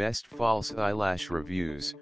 Best False Eyelash Reviews.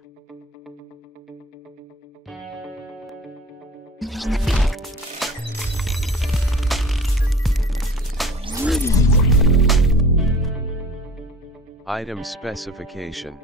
Item Specification.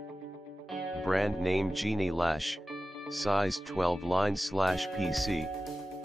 Brand name Genie Lash. Size 12 line slash PC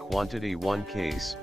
Quantity 1 case.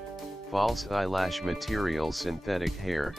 False eyelash material synthetic hair.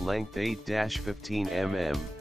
Length 8-15 mm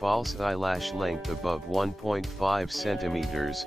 False eyelash length above 1.5 centimeters.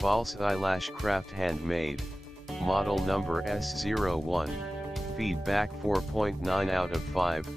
False eyelash craft handmade. Model number S01 Feedback 4.9 out of 5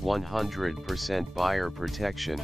100% buyer protection,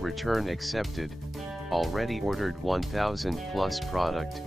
return accepted, already ordered 1000 plus product,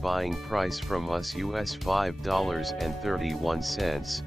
buying price from us US $5.31,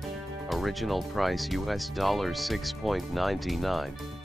original price US $6.99.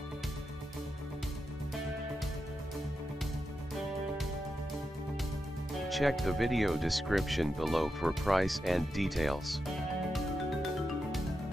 Check the video description below for price and details.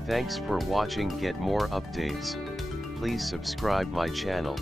Thanks for watching get more updates, please subscribe my channel.